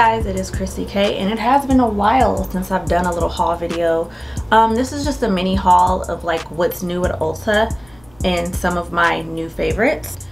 guys, it is Kryssy K and it has been a while since I've done a little haul video. Um, this is just a mini haul of like what's new at Ulta and some of my new favorites.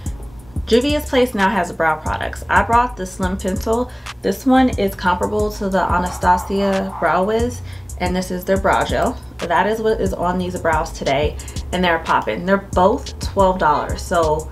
Juvia's Place now has brow products. I brought the Slim Pencil. This one is comparable to the Anastasia Brow Wiz and this is their brow gel. That is what is on these brows today and they're popping. They're both $12. So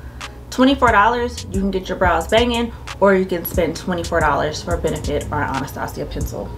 $24 you can get your brows banging or you can spend $24 for a Benefit or Anastasia pencil.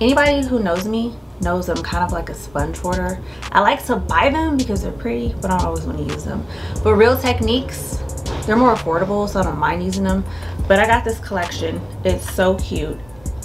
Anybody who knows me knows I'm kind of like a sponge hoarder. I like to buy them because they're pretty, but I don't always want to use them. But Real Techniques, they're more affordable, so I don't mind using them. But I got this collection. It's so cute.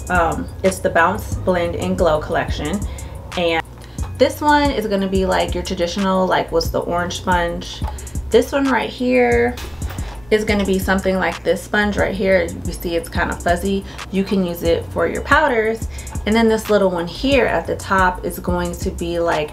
Um, it's the Bounce Blend and Glow collection. And this one is going to be like your traditional, like what's the orange sponge. This one right here is going to be something like this sponge right here. You see it's kind of fuzzy. You can use it for your powders. And then this little one here at the top is going to be like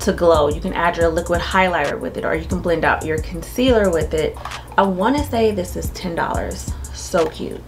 to glow. You can add your liquid highlighter with it or you can blend out your concealer with it. I want to say this is $10. So cute.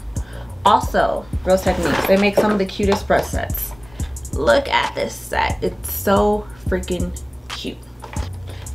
Also, Real Techniques, they make some of the cutest brush sets. Look at this set. It's so freaking.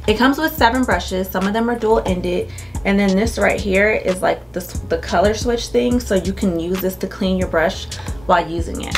It comes with seven brushes. Some of them are dual ended and then this right here is like this, the color switch thing. So you can use this to clean your brush while using it.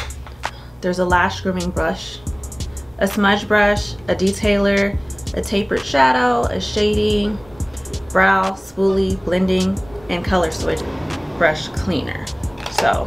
There's a lash grooming brush, a smudge brush, a detailer, a tapered shadow, a shading, brow, spoolie, blending, and color switch brush cleaner. So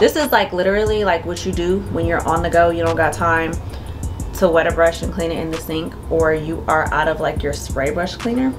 this is like literally like what you do when you're on the go, you don't got time to wet a brush and clean it in the sink or you are out of like your spray brush cleaner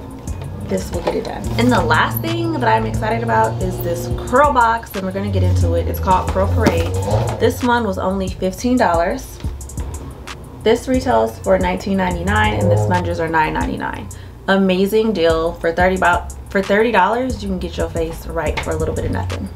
this will get it done. And the last thing that I'm excited about is this curl box and we're gonna get into it. It's called Curl Parade. This one was only $15. This retails for $19.99 and the sponges are $9.99. Amazing deal for 30 about for $30 you can get your face right for a little bit of nothing.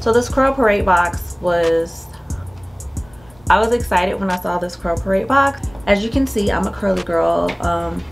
So this Curl Parade box was I was excited when I saw this Curl Parade box. As you can see, I'm a curly girl. Um,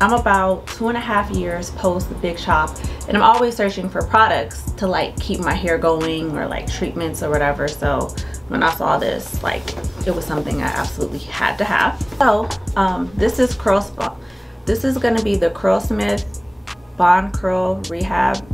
I'm about two and a half years post the big chop and I'm always searching for products to like keep my hair going or like treatments or whatever. So when I saw this, like it was something I absolutely had to have. So um, this is Curl Spa. This is gonna be the Curlsmith Bond Curl Rehab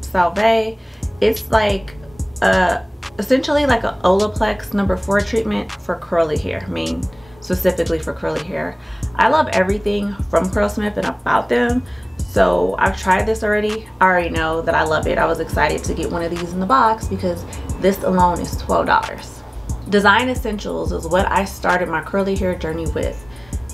Salve. It's like a, essentially like a Olaplex number four treatment for curly hair. I mean, specifically for curly hair. I love everything from Curlsmith and about them. So I've tried this already. I already know that I love it. I was excited to get one of these in the box because this alone is $12. Design Essentials is what I started my curly hair journey with.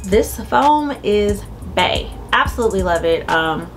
This foam is Bay. Absolutely love it. Um,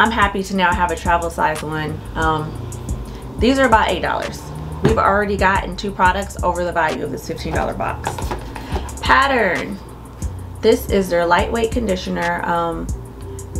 I'm happy to now have a travel size one. Um, these are about $8. We've already gotten two products over the value of this $15 box. Pattern. This is their lightweight conditioner. Um,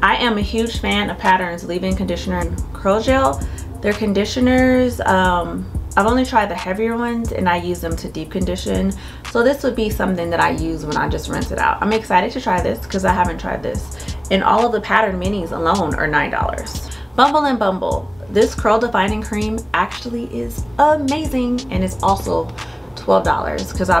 I am a huge fan of Pattern's leave-in conditioner and curl gel. Their conditioners, um, I've only tried the heavier ones and I use them to deep condition. So this would be something that I use when I just rinse it out. I'm excited to try this because I haven't tried this. And all of the Pattern minis alone are $9. Bumble and Bumble. This curl defining cream actually is amazing and it's also $12 because I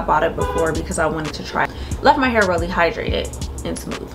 bought it before because I wanted to try. Left my hair really hydrated and smooth.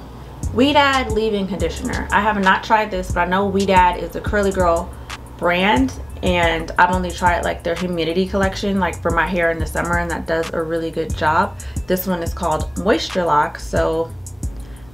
Ouidad leave-in conditioner. I have not tried this, but I know Ouidad is a curly girl brand and I've only tried like their humidity collection like for my hair in the summer and that does a really good job. This one is called Moisture Lock so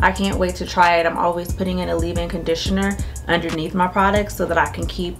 I can't wait to try it. I'm always putting in a leave-in conditioner underneath my products so that I can keep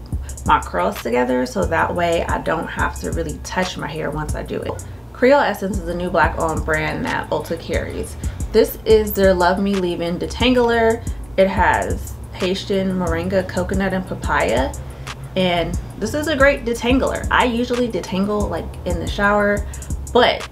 my curls together so that way I don't have to really touch my hair once I do it. Kreyol Essence is a new black owned brand that Ulta carries. This is their Love Me Leave-In Detangler. It has Haitian moringa, coconut, and papaya. And this is a great detangler. I usually detangle like in the shower, but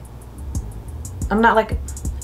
I'm not like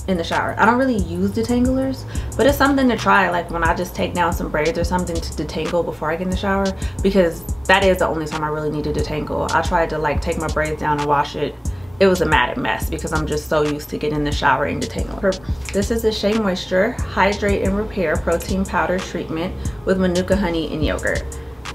in the shower. I don't really use detanglers, but it's something to try like when I just take down some braids or something to detangle before I get in the shower because that is the only time I really need to detangle. I tried to like take my braids down and wash it. It was a mad mess because I'm just so used to getting in the shower and detangling. This is the Shea Moisture Hydrate and Repair Protein Powder Treatment with Manuka Honey and Yogurt.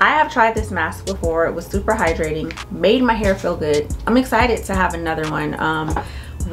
I have tried this mask before. It was super hydrating, made my hair feel good. I'm excited to have another one. Um,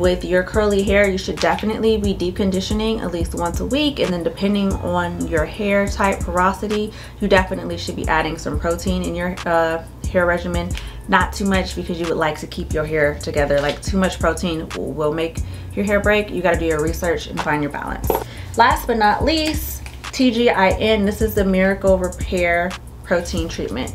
with your curly hair you should definitely be deep conditioning at least once a week. And then depending on your hair type porosity you definitely should be adding some protein in your uh, hair regimen. Not too much because you would like to keep your hair together. Like too much protein will make your hair break. You got to do your research and find your balance. Last but not least TGIN this is the miracle repair protein treatment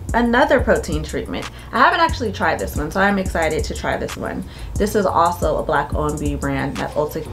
another protein treatment. I haven't actually tried this one so i'm excited to try this one. This is also a black owned beauty brand that ulta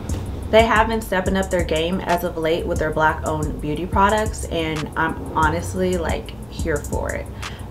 they have been stepping up their game as of late with their black owned beauty products and i'm honestly like here for it.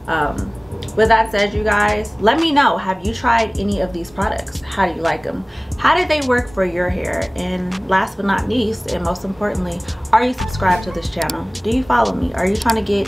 Um, with that said you guys let me know have you tried any of these products? How do you like them how did they work for your hair? And last but not least and most importantly are you subscribed to this channel? Do you follow me? Are you trying to get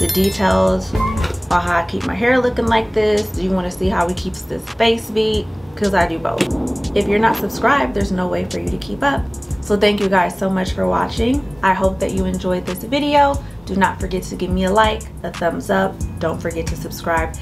the details on how I keep my hair looking like this. Do you want to see how we keep this face beat? Because I do both. If you're not subscribed, there's no way for you to keep up. So thank you guys so much for watching. I hope that you enjoyed this video. Do not forget to give me a like, a thumbs up. Don't forget to subscribe.